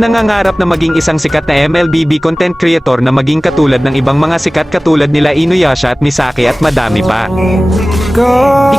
Nangangarap na maging isang sikat na MLBB content creator na maging katulad ng ibang mga sikat katulad nila Inuyasha at Misaki at madami pa.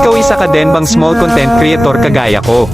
Ikaw isa ka din bang small content creator kagaya ko?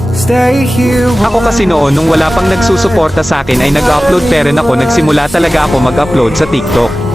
Ako kasi noon nung wala pang nagsusuporta sa akin ay nag-upload pero ako nagsimula talaga ako mag-upload sa TikTok.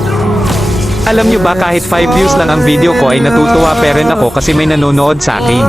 Alam nyo ba kahit 5 views lang ang video ko ay natutuwa pa rin ako kasi may nanonood sa akin.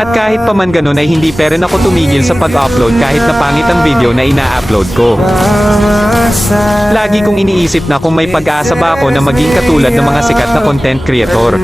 At kahit pa man ganun ay hindi pa rin ako tumigil sa pag-upload kahit na pangit ang video na ina-upload ko. Lagi kong iniisip na kung may pag-asa ba ako na maging katulad ng mga sikat na content creator.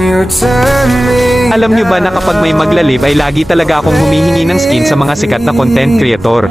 Alam nyo ba na kapag may maglalib ay lagi talaga akong humihingi ng skin sa mga sikat na content creator.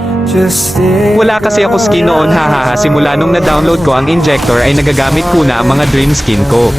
Wala kasi ako skin noon hahaha simula nung na-download ko ang injector ay nagagamit ko na ang mga dream skin ko.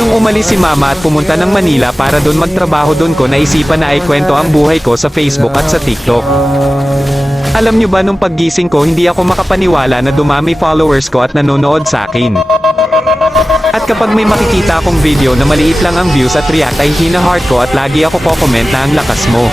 Nung umalis si mama at pumunta ng Manila para doon magtrabaho doon ko naisipan na ay kwento ang buhay ko sa Facebook at sa TikTok. Alam nyo ba nung paggising ko hindi ako makapaniwala na dumami followers ko at nanonood sa akin. At kapag may makikita akong video na maliit lang ang views at react ay hina-heart ko at lagi ako ko-comment na ang lakas mo.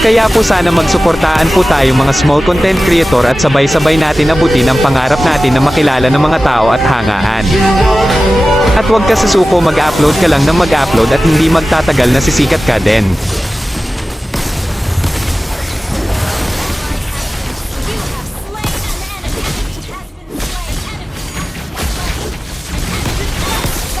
Kaya po sana magsuportaan po tayo mga small content creator at sabay-sabay natin abutin ang pangarap natin na makilala ng mga tao at hangaan. At huwag ka sasuko mag-upload ka lang ng mag-upload at hindi magtatagal na sisikat ka din.